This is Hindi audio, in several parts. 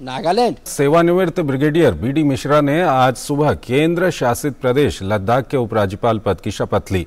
नागालैंड। सेवानिवृत्त ब्रिगेडियर बीडी मिश्रा ने आज सुबह केंद्र शासित प्रदेश लद्दाख के उपराज्यपाल पद की शपथ ली।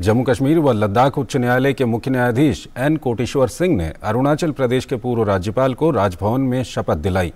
जम्मू कश्मीर व लद्दाख उच्च न्यायालय के मुख्य न्यायाधीश एन कोटेश्वर सिंह ने अरुणाचल प्रदेश के पूर्व राज्यपाल को राजभवन में शपथ दिलाई।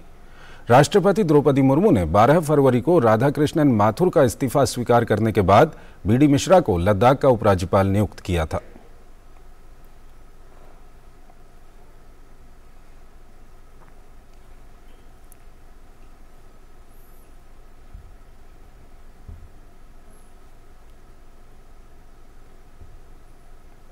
राष्ट्रपति द्रौपदी मुर्मू ने 12 फरवरी को राधाकृष्णन माथुर का इस्तीफा स्वीकार करने के बाद बीडी मिश्रा को लद्दाख का उपराज्यपाल नियुक्त किया था।